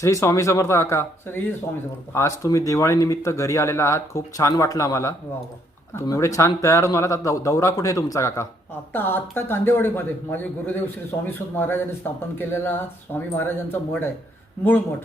श्री स्वामी समर्थ काका श्री स्वामी समर्थ. आज तुम्ही दिवाळी निमित्त घरी आलेला आहात. खूप छान वाटलं आम्हाला. वा वा. तुम्ही एवढे छान तयार होऊन आलात. आता दौ- दौरा कुठे आहे तुमचा काका? आत्ता आत्ता कांदेवाडीमध्ये. माझे गुरुदेव श्री स्वामी सुत महाराजांनी स्थापन केलेला स्वामी महाराजांचा मठ आहे. मूळ मठ.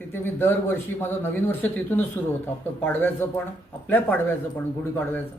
तिथे मी दरवर्षी माझं नवीन वर्ष तिथूनच सुरू होतं. आपलं पाडव्याचं पण आपल्या पाडव्याचं पण गुढीपाडव्याचं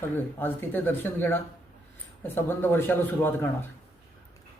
सगळे. आज तिथे दर्शन घेणार. संबंध वर्षाला सुरुवात करणार.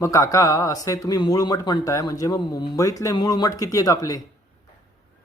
मग काका असे तुम्ही मूळ मठ म्हणताय म्हणजे मग मुंबईतले मूळ मठ किती आहेत आपले?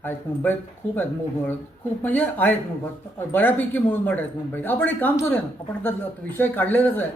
आहेत मुंबईत खूप आहेत मूळ खूप म्हणजे आहेत मूळ बऱ्यापैकी मूळ मठ आहेत मुंबईत. आपण एक काम करूया ना आपण आता विषय काढलेलाच आहे.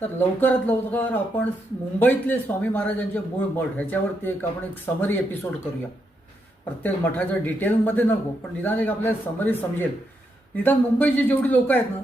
तर लवकरात लवकर आपण मुंबईतले स्वामी महाराजांचे मूळ मठ ह्याच्यावरती एक आपण एक समरी एपिसोड करूया. प्रत्येक मठाच्या डिटेलमध्ये नको पण निदान एक आपल्याला समरी समजेल. निदान मुंबईची जेवढी लोक आहेत ना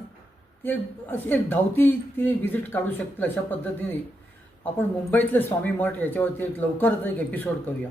ती एक अशी एक धावती ती व्हिजिट काढू शकतील अशा पद्धतीने. आपण मुंबईतले स्वामी मठ याच्यावरती एक लवकरच एक एपिसोड करूया.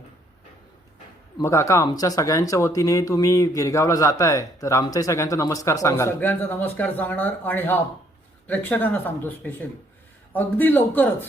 मग काका आमच्या सगळ्यांच्या वतीने तुम्ही गिरगावला जाताय तर आमचाही सगळ्यांचा नमस्कार सांगाल. सगळ्यांचा नमस्कार सांगणार आणि हा प्रेक्षकांना सांगतो स्पेशली अगदी लवकरच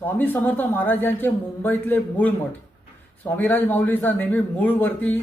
स्वामी समर्थ महाराजांचे मुंबईतले मूळ मठ स्वामीराज माऊलीचा नेहमी मूळवरती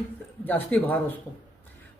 जास्ती भार असतो.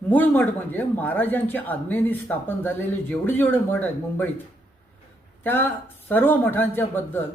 मूळ मठ म्हणजे महाराजांच्या आज्ञेने स्थापन झालेले जेवढे जेवढे मठ आहेत मुंबईत त्या सर्व मठांच्या बद्दल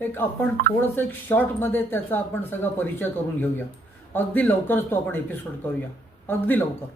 एक आपण थोडंसं एक शॉर्टमध्ये त्याचा आपण सगळा परिचय करून घेऊया. अगदी लवकरच तो आपण एपिसोड करूया. अगदी लवकर.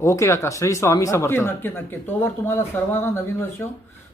ओके काका श्री स्वामी नक्की समर्थ. नक्की नक्की. तोवर तुम्हाला सर्वांना नवीन वर्ष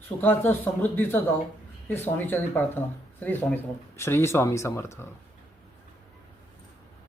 सुखाचं समृद्धीचं जाव. हे स्वामीच्यानी प्रार्थना. श्री स्वामी समर्थ. श्री स्वामी समर्थ.